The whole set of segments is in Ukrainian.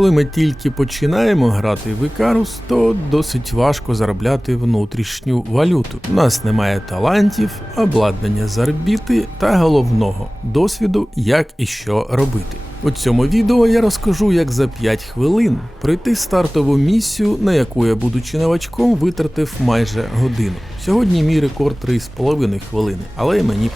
коли ми тільки починаємо грати в Ікарус, то досить важко заробляти внутрішню валюту. У нас немає талантів, обладнання з орбіти та головного досвіду, як і що робити. У цьому відео я розкажу, як за 5 хвилин пройти стартову місію, на яку я, будучи новачком, витратив майже годину. Сьогодні мій рекорд 3,5 хвилини, але мені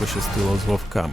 пощастило з вовками.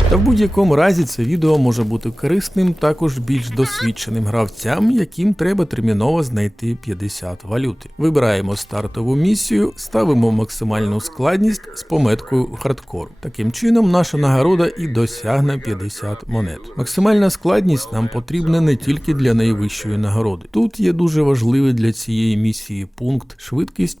Та в будь-якому разі це відео може бути корисним також більш досвідченим гравцям, яким треба терміново знайти 50 валюти. Вибираємо стартову місію, ставимо максимальну складність з пометкою хардкор. Таким чином, наша нагорода і досягне 50 монет. Максимальна складність нам потрібна не тільки для найвищої нагороди. Тут є дуже важливий для цієї місії пункт швидкість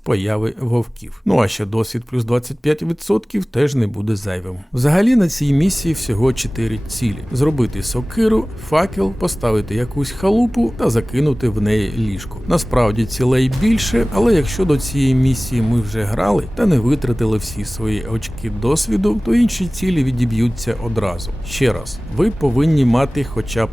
появи вовків. Ну а ще досвід плюс 25% теж не буде зайвим. Взагалі на цій місії всього 4 цілі: зробити сокиру, факел, поставити якусь халупу та закинути в неї ліжко. Насправді цілей більше, але якщо до цієї місії ми вже грали та не витратили всі свої очки досвіду, то інші цілі відіб'ються одразу. Ще раз, ви повинні мати хоча б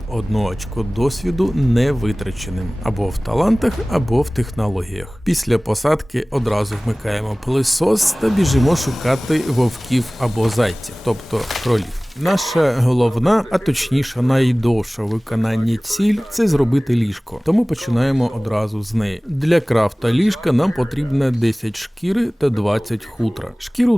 одно очко досвіду не витраченим або в талантах, або в технологіях. Після посадки одразу вмикаємо пилисос та біжимо шукати вовків або зайців, тобто кролів. Наша головна, а точніше найдовша в виконанні ціль це зробити ліжко. Тому починаємо одразу з неї. Для крафта ліжка нам потрібно 10 шкіри та 20 хутра. Шкіру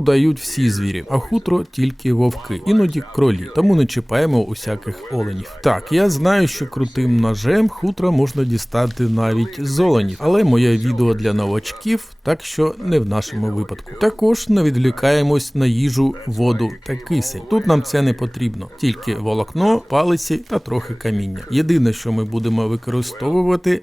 дають всі звірі, а хутро тільки вовки, іноді кролі, тому не чіпаємо усяких оленів. Так, я знаю, що крутим ножем хутра можна дістати навіть з оленів, але моє відео для новачків, так що не в нашому випадку. Також не відвлікаємось на їжу, воду та кисень. Тут нам це не потрібно, тільки волокно, палиці та трохи каміння. Єдине, що ми будемо використовувати,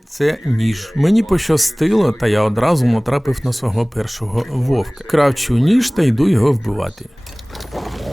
це ніж. Мені пощастило, та я одразу натрапив на свого першого вовка. Кравчу ніж та йду його вбивати.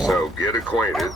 So get acquainted,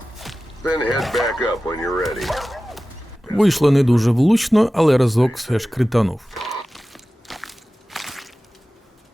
then head back up when you're ready. Вийшло не дуже влучно, але разок все ж кританув.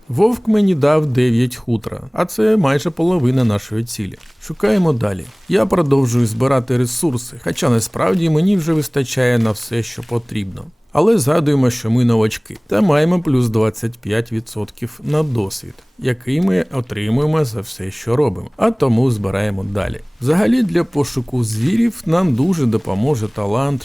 Вовк мені дав 9 хутра, а це майже половина нашої цілі. Шукаємо далі. Я продовжую збирати ресурси, хоча насправді мені вже вистачає на все, що потрібно. Але згадуємо, що ми новачки та маємо плюс 25% на досвід, який ми отримуємо за все, що робимо, а тому збираємо далі. Взагалі для пошуку звірів нам дуже допоможе талант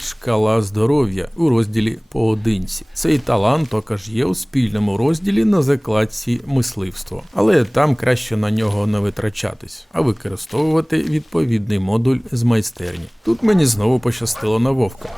шкала здоров'я у розділі поодинці. Цей талант також є у спільному розділі на закладці мисливство, але там краще на нього не витрачатись, а використовувати відповідний модуль з майстерні. Тут мені знову пощастило на вовка.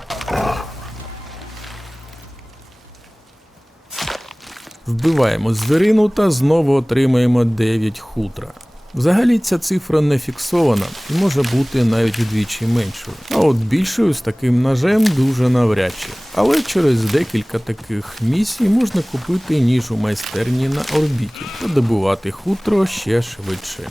Вбиваємо звірину та знову отримаємо 9 хутра. Взагалі ця цифра не фіксована і може бути навіть вдвічі меншою. А от більшою з таким ножем дуже навряд чи. Але через декілька таких місій можна купити ніж у майстерні на орбіті та добувати хутро ще швидше.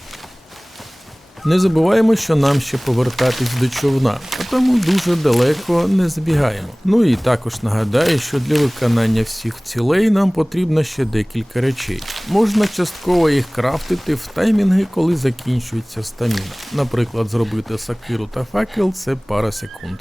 Не забуваємо, що нам ще повертатись до човна, а тому дуже далеко не збігаємо. Ну і також нагадаю, що для виконання всіх цілей нам потрібно ще декілька речей. Можна частково їх крафтити в таймінги, коли закінчується стаміна. Наприклад, зробити сакиру та факел це пара секунд.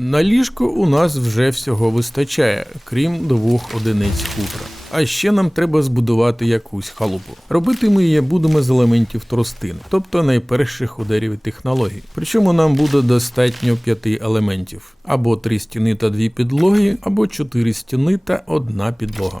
На ліжко у нас вже всього вистачає, крім двох одиниць хутра. А ще нам треба збудувати якусь халупу. Робити ми її будемо з елементів тростини, тобто найперших ударів технологій. Причому нам буде достатньо п'яти елементів: або три стіни та дві підлоги, або чотири стіни та одна підлога.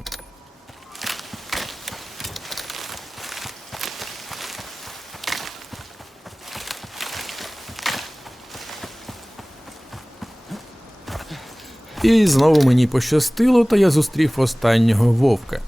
І знову мені пощастило, та я зустрів останнього вовка.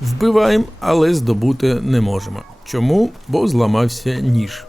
Вбиваємо, але здобути не можемо. Чому? Бо зламався ніж.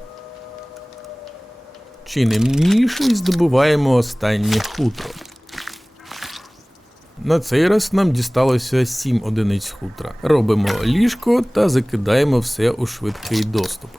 Чиним ніж і здобуваємо останнє хутро. На цей раз нам дісталося 7 одиниць хутра. Робимо ліжко та закидаємо все у швидкий доступ.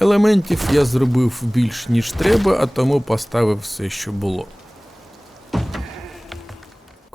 Елементів я зробив більш ніж треба, а тому поставив все, що було.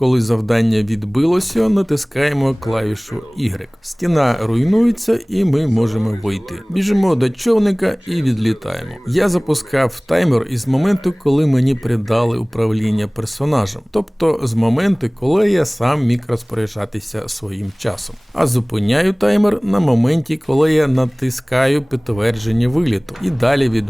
Коли завдання відбилося, натискаємо клавішу Y. Стіна руйнується, і ми можемо вийти. Біжимо до човника і відлітаємо. Я запускав таймер із моменту, коли мені придали управління персонажем, тобто з моменту, коли я сам міг розпоряджатися своїм часом. А зупиняю таймер на моменті, коли я натискаю підтвердження виліту, і далі від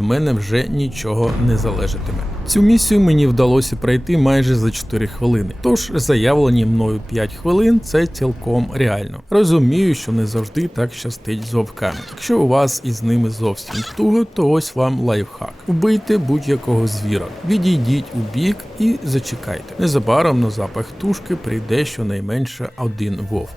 мене вже нічого не залежатиме. Цю місію мені вдалося пройти майже за 4 хвилини. Тож заявлені мною 5 хвилин це цілком реально. Розумію, що не завжди так щастить з вовками. Якщо у вас із ними зовсім туго, то ось вам лайфхак. Убийте будь-якого звіра, відійдіть у бік і зачекайте. Незабаром на запах тушки прийде щонайменше один вовк.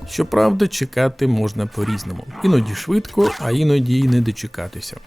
Щоправда, чекати можна по-різному. Іноді швидко, а іноді й не дочекатися.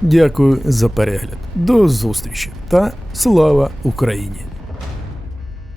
Дякую за перегляд. До зустрічі та слава Україні!